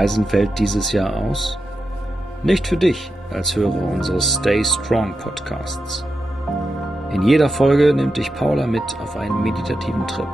Reisen fällt dieses Jahr aus? Nicht für dich als Hörer unseres Stay Strong Podcasts. In jeder Folge nimmt dich Paula mit auf einen meditativen Trip.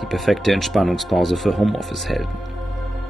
Die perfekte Entspannungspause für Homeoffice-Helden.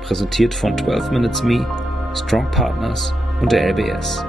Präsentiert von 12 Minutes Me, Strong Partners und der LBS.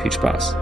Viel Spaß!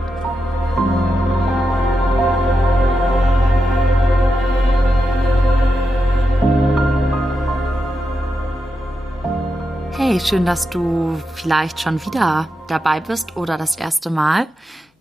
Hey, schön, dass du vielleicht schon wieder dabei bist oder das erste Mal.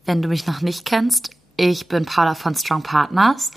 Wenn du mich noch nicht kennst, ich bin Paula von Strong Partners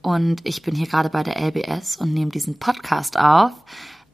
und ich bin hier gerade bei der LBS und nehme diesen Podcast auf.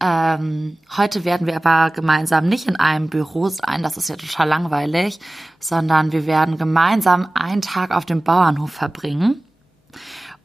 Ähm, heute werden wir aber gemeinsam nicht in einem Büro sein, das ist ja total langweilig, sondern wir werden gemeinsam einen Tag auf dem Bauernhof verbringen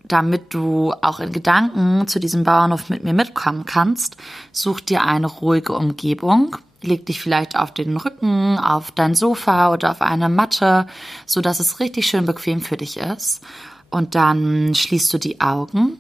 damit du auch in Gedanken zu diesem Bauernhof mit mir mitkommen kannst, such dir eine ruhige Umgebung. Leg dich vielleicht auf den Rücken, auf dein Sofa oder auf eine Matte, so dass es richtig schön bequem für dich ist. Und dann schließt du die Augen,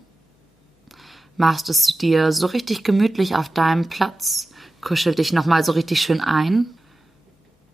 machst es dir so richtig gemütlich auf deinem Platz, kuschel dich nochmal so richtig schön ein.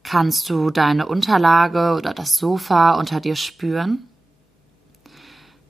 Kannst du deine Unterlage oder das Sofa unter dir spüren?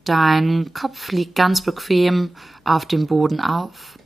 Dein Kopf liegt ganz bequem auf dem Boden auf.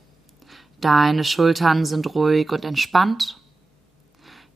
Deine Schultern sind ruhig und entspannt.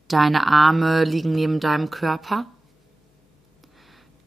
Deine Arme liegen neben deinem Körper.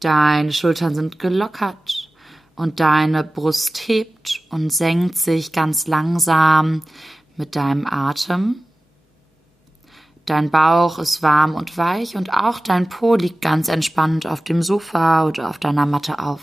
Deine Schultern sind gelockert und deine Brust hebt und senkt sich ganz langsam mit deinem Atem. Dein Bauch ist warm und weich und auch dein Po liegt ganz entspannt auf dem Sofa oder auf deiner Matte auf.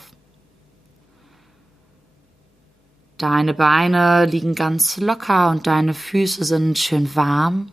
Deine Beine liegen ganz locker und deine Füße sind schön warm.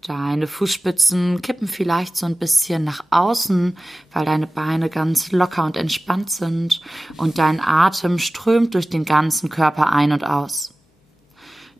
Deine Fußspitzen kippen vielleicht so ein bisschen nach außen, weil deine Beine ganz locker und entspannt sind und dein Atem strömt durch den ganzen Körper ein und aus.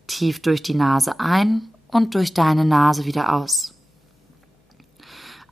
Tief durch die Nase ein und durch deine Nase wieder aus.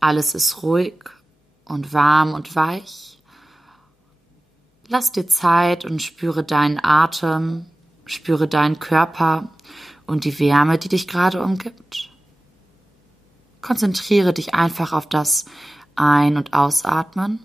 Alles ist ruhig und warm und weich Lass dir Zeit und spüre deinen Atem, spüre deinen Körper und die Wärme, die dich gerade umgibt. Konzentriere dich einfach auf das Ein- und Ausatmen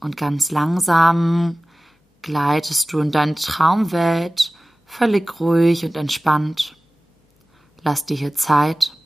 und ganz langsam gleitest du in deine Traumwelt völlig ruhig und entspannt. Lass dir hier Zeit.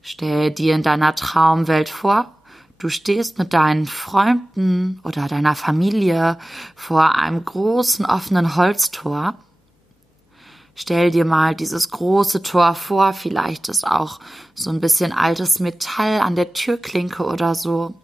Stell dir in deiner Traumwelt vor, Du stehst mit deinen Freunden oder deiner Familie vor einem großen offenen Holztor. Stell dir mal dieses große Tor vor, vielleicht ist auch so ein bisschen altes Metall an der Türklinke oder so.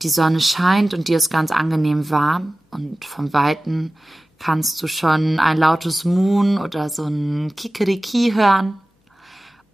Die Sonne scheint und dir ist ganz angenehm warm und vom Weiten kannst du schon ein lautes Moon oder so ein Kikeriki hören.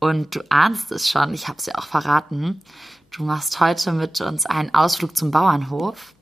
Und du ahnst es schon, ich habe es ja auch verraten. Du machst heute mit uns einen Ausflug zum Bauernhof.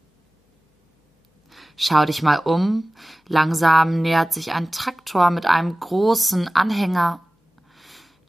Schau dich mal um. Langsam nähert sich ein Traktor mit einem großen Anhänger.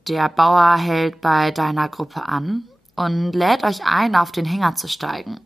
Der Bauer hält bei deiner Gruppe an und lädt euch ein, auf den Hänger zu steigen.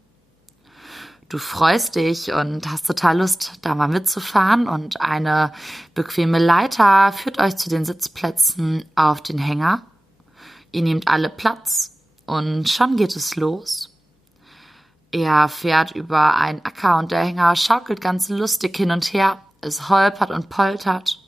Du freust dich und hast total Lust, da mal mitzufahren und eine bequeme Leiter führt euch zu den Sitzplätzen auf den Hänger. Ihr nehmt alle Platz und schon geht es los. Er fährt über einen Acker und der Hänger schaukelt ganz lustig hin und her. Es holpert und poltert.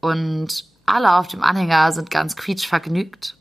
Und alle auf dem Anhänger sind ganz quietschvergnügt.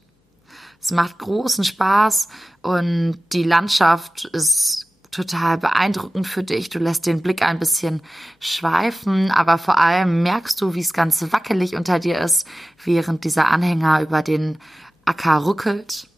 Es macht großen Spaß und die Landschaft ist total beeindruckend für dich. Du lässt den Blick ein bisschen schweifen, aber vor allem merkst du, wie es ganz wackelig unter dir ist, während dieser Anhänger über den Acker ruckelt.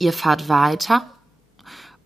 Ihr fahrt weiter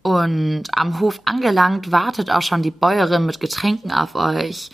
und am Hof angelangt wartet auch schon die Bäuerin mit Getränken auf euch.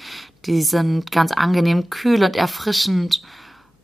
Die sind ganz angenehm kühl und erfrischend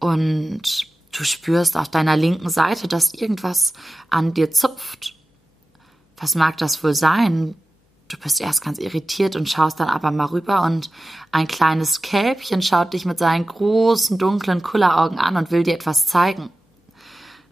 und du spürst auf deiner linken Seite, dass irgendwas an dir zupft. Was mag das wohl sein? Du bist erst ganz irritiert und schaust dann aber mal rüber und ein kleines Kälbchen schaut dich mit seinen großen dunklen Kulleraugen an und will dir etwas zeigen.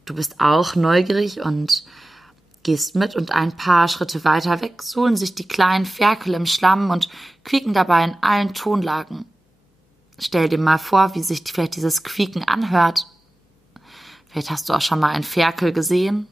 Du bist auch neugierig und gehst mit und ein paar Schritte weiter weg suhlen sich die kleinen Ferkel im Schlamm und quieken dabei in allen Tonlagen. Stell dir mal vor, wie sich vielleicht dieses Quieken anhört. Vielleicht hast du auch schon mal einen Ferkel gesehen.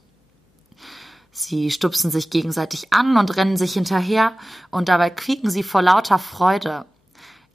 Sie stupsen sich gegenseitig an und rennen sich hinterher und dabei quieken sie vor lauter Freude.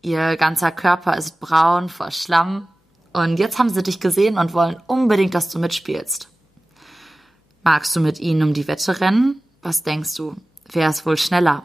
Ihr ganzer Körper ist braun vor Schlamm und jetzt haben sie dich gesehen und wollen unbedingt, dass du mitspielst. Magst du mit ihnen um die Wette rennen? Was denkst du? Wer ist wohl schneller?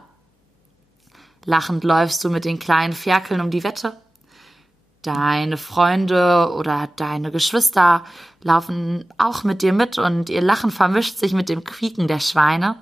Lachend läufst du mit den kleinen Ferkeln um die Wette. Deine Freunde oder deine Geschwister laufen auch mit dir mit und ihr Lachen vermischt sich mit dem Quieken der Schweine.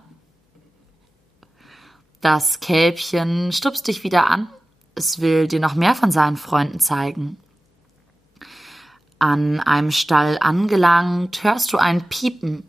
Das Kälbchen stupst dich wieder an. Es will dir noch mehr von seinen Freunden zeigen. An einem Stall angelangt, hörst du ein Piepen.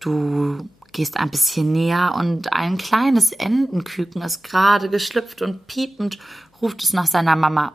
Du gehst ein bisschen näher und ein kleines Entenküken ist gerade geschlüpft und piepend ruft es nach seiner Mama.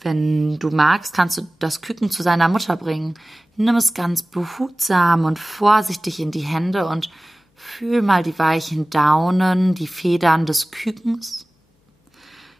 Wenn du magst, kannst du das Küken zu seiner Mutter bringen. Nimm es ganz behutsam und vorsichtig in die Hände und fühl mal die weichen Daunen, die Federn des Kükens.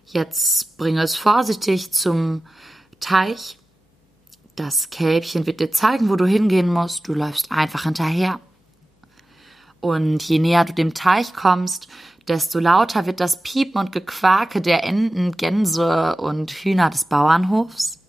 Jetzt bringe es vorsichtig zum Teich. Das Kälbchen wird dir zeigen, wo du hingehen musst. Du läufst einfach hinterher. Und je näher du dem Teich kommst, desto lauter wird das Piepen und Gequake der Enten, Gänse und Hühner des Bauernhofs.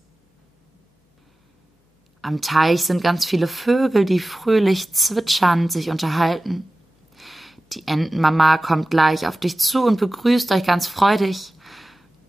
Am Teich sind ganz viele Vögel, die fröhlich zwitschernd sich unterhalten. Die Entenmama kommt gleich auf dich zu und begrüßt euch ganz freudig.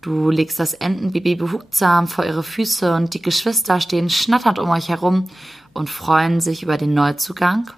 Du legst das Entenbaby behutsam vor ihre Füße und die Geschwister stehen schnatternd um euch herum und freuen sich über den Neuzugang.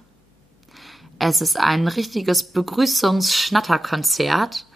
Es ist ein richtiges Begrüßungsschnatterkonzert.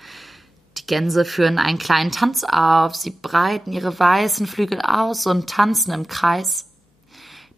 Die Gänse führen einen kleinen Tanz auf, sie breiten ihre weißen Flügel aus und tanzen im Kreis.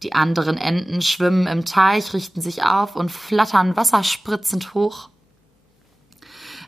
Die anderen Enten schwimmen im Teich, richten sich auf und flattern wasserspritzend hoch.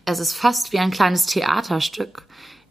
Es ist fast wie ein kleines Theaterstück,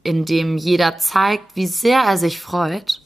in dem jeder zeigt, wie sehr er sich freut.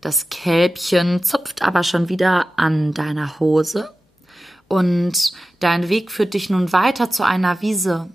Das Kälbchen zupft aber schon wieder an deiner Hose und dein Weg führt dich nun weiter zu einer Wiese.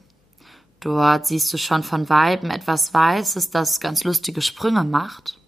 Dort siehst du schon von Weiben etwas Weißes, das ganz lustige Sprünge macht.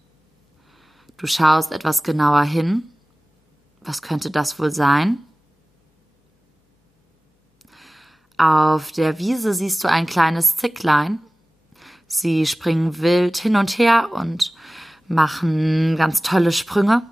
Du schaust etwas genauer hin. Was könnte das wohl sein? Auf der Wiese siehst du ein kleines Zicklein. Sie springen wild hin und her und machen ganz tolle Sprünge.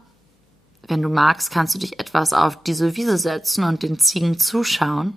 Wenn du magst, kannst du dich etwas auf diese Wiese setzen und den Ziegen zuschauen.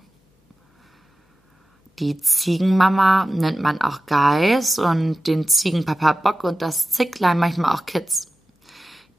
Die Ziegenmama nennt man auch Geiß und den Ziegenpapa Bock und das Zicklein manchmal auch Kitz.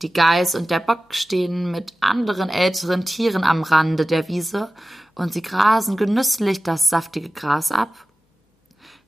Die Geiß und der Bock stehen mit anderen älteren Tieren am Rande der Wiese und sie grasen genüsslich das saftige Gras ab.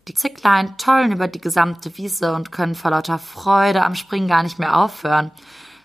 Die Zicklein tollen über die gesamte Wiese und können vor lauter Freude am Springen gar nicht mehr aufhören.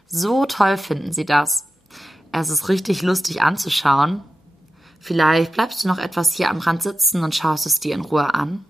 So toll finden sie das. Es ist richtig lustig anzuschauen. Vielleicht bleibst du noch etwas hier am Rand sitzen und schaust es dir in Ruhe an.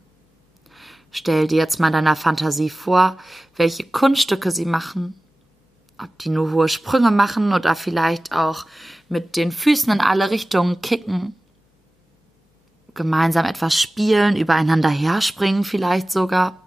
Stell dir jetzt mal deiner Fantasie vor, welche Kunststücke sie machen. Ob die nur hohe Sprünge machen oder vielleicht auch mit den Füßen in alle Richtungen kicken. Gemeinsam etwas spielen, übereinander herspringen vielleicht sogar.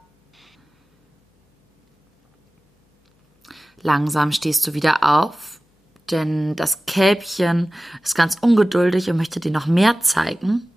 Langsam stehst du wieder auf, denn das Kälbchen ist ganz ungeduldig und möchte dir noch mehr zeigen.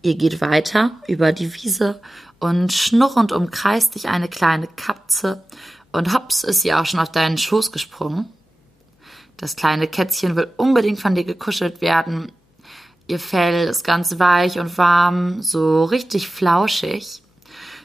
Ihr geht weiter über die Wiese und schnurrend umkreist dich eine kleine Katze und hops ist sie auch schon auf deinen Schoß gesprungen. Das kleine Kätzchen will unbedingt von dir gekuschelt werden. Ihr Fell ist ganz weich und warm, so richtig flauschig.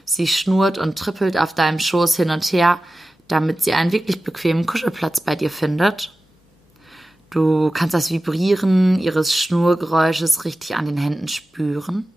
Sie schnurrt und trippelt auf deinem Schoß hin und her, damit sie einen wirklich bequemen Kuschelplatz bei dir findet. Du kannst das Vibrieren ihres Schnurgeräusches richtig an den Händen spüren.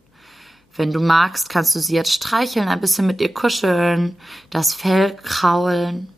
Wenn du magst, kannst du sie jetzt streicheln, ein bisschen mit ihr kuscheln, das Fell kraulen.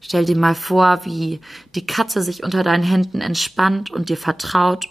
Stell dir mal vor, wie die Katze sich unter deinen Händen entspannt und dir vertraut.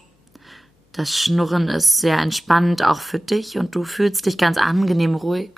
Das Schnurren ist sehr entspannend auch für dich und du fühlst dich ganz angenehm ruhig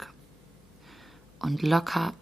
und locker.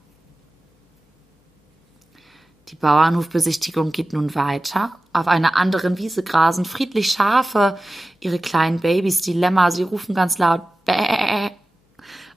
Die Bauernhofbesichtigung geht nun weiter. Auf einer anderen Wiese grasen friedlich Schafe, ihre kleinen Babys, die Lämmer, sie rufen ganz laut Bäh.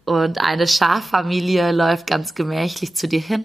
Und eine Schaffamilie läuft ganz gemächlich zu dir hin.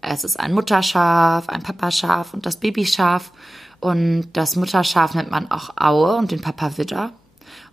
Es ist ein Mutterschaf, ein Papaschaf und das Babyschaf. Und das Mutterschaf nennt man auch Aue und den Papa Widder.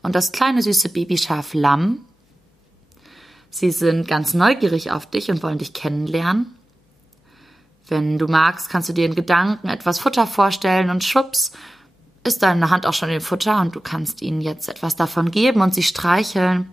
Und das kleine süße Babyschaf Lamm. Sie sind ganz neugierig auf dich und wollen dich kennenlernen. Wenn du magst, kannst du dir in Gedanken etwas Futter vorstellen und schwupps, ist deine Hand auch schon im Futter und du kannst ihnen jetzt etwas davon geben und sie streicheln.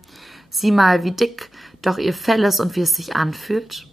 Sieh mal, wie dick doch ihr Fell ist und wie es sich anfühlt.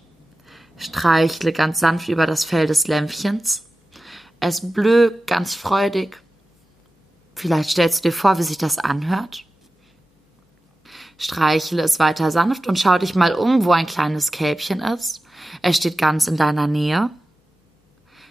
Streichle ganz sanft über das Fell des Lämpchens. Es blökt ganz freudig. Vielleicht stellst du dir vor, wie sich das anhört. Streichle es weiter sanft und schau dich mal um, wo ein kleines Kälbchen ist. Es steht ganz in deiner Nähe.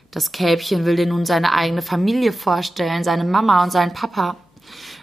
Das Kälbchen will dir nun seine eigene Familie vorstellen, seine Mama und seinen Papa.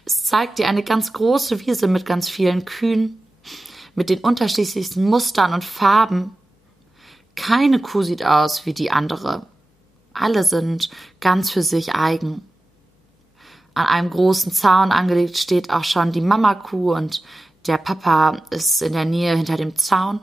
Es zeigt dir eine ganz große Wiese mit ganz vielen Kühen, mit den unterschiedlichsten Mustern und Farben. Keine Kuh sieht aus wie die andere. Alle sind ganz für sich eigen. An einem großen Zaun angelegt steht auch schon die Mama-Kuh und der Papa ist in der Nähe hinter dem Zaun.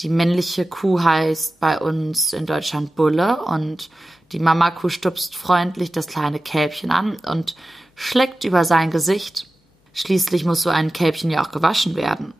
Die männliche Kuh heißt bei uns in Deutschland Bulle und die Mama-Kuh stupst freundlich das kleine Kälbchen an und schlägt über sein Gesicht. Schließlich muss so ein Kälbchen ja auch gewaschen werden.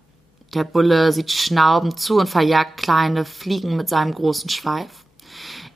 Der Bulle sieht schnaubend zu und verjagt kleine Fliegen mit seinem großen Schweif.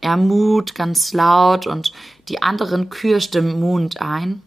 Er mut ganz laut und die anderen Kühe stimmen muhend ein.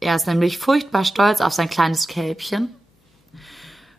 Er ist nämlich furchtbar stolz auf sein kleines Kälbchen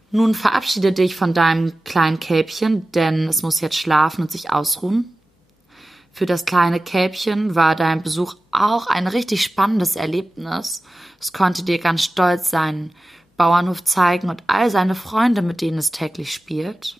nun verabschiede dich von deinem kleinen Kälbchen, denn es muss jetzt schlafen und sich ausruhen. Für das kleine Kälbchen war dein Besuch auch ein richtig spannendes Erlebnis. Es konnte dir ganz stolz seinen Bauernhof zeigen und all seine Freunde, mit denen es täglich spielt.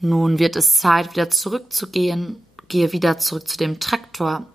Nun wird es Zeit, wieder zurückzugehen. Gehe wieder zurück zu dem Traktor.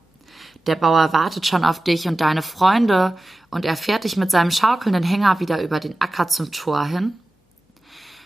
Der Bauer wartet schon auf dich und deine Freunde und er fährt dich mit seinem schaukelnden Hänger wieder über den Acker zum Tor hin.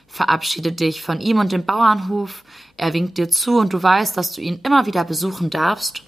Verabschiede dich von ihm und dem Bauernhof. Er winkt dir zu und du weißt, dass du ihn immer wieder besuchen darfst.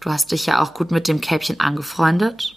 Du hast dich ja auch gut mit dem Kälbchen angefreundet.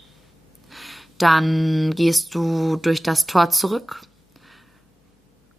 Dann gehst du durch das Tor zurück.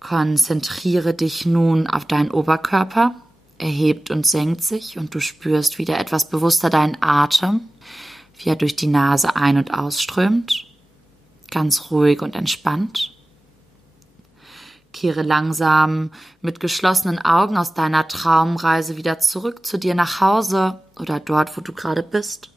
Konzentriere dich nun auf deinen Oberkörper. Er hebt und senkt sich und du spürst wieder etwas bewusster deinen Atem, wie er durch die Nase ein- und ausströmt, ganz ruhig und entspannt. Kehre langsam mit geschlossenen Augen aus deiner Traumreise wieder zurück zu dir nach Hause oder dort, wo du gerade bist.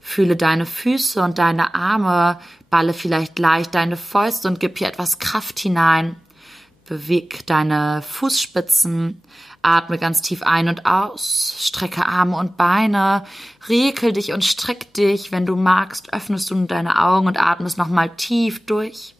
Fühle deine Füße und deine Arme, balle vielleicht leicht deine Fäuste und gib hier etwas Kraft hinein. Beweg deine Fußspitzen, Atme ganz tief ein und aus, strecke Arme und Beine, rekel dich und streck dich. Wenn du magst, öffnest du deine Augen und atmest nochmal tief durch.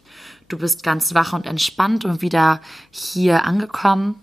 Du bist ganz wach und entspannt und wieder hier angekommen.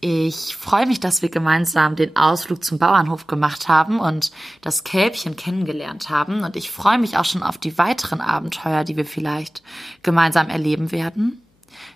Ich freue mich, dass wir gemeinsam den Ausflug zum Bauernhof gemacht haben und das Kälbchen kennengelernt haben. Und ich freue mich auch schon auf die weiteren Abenteuer, die wir vielleicht gemeinsam erleben werden.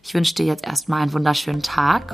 Ich wünsche dir jetzt erstmal einen wunderschönen Tag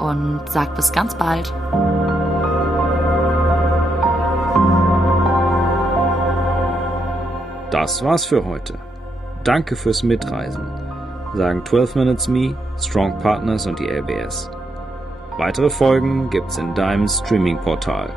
und sag bis ganz bald. Das war's für heute. Danke fürs Mitreisen, sagen 12 Minutes Me, Strong Partners und die LBS. Weitere Folgen gibt's in deinem Streaming-Portal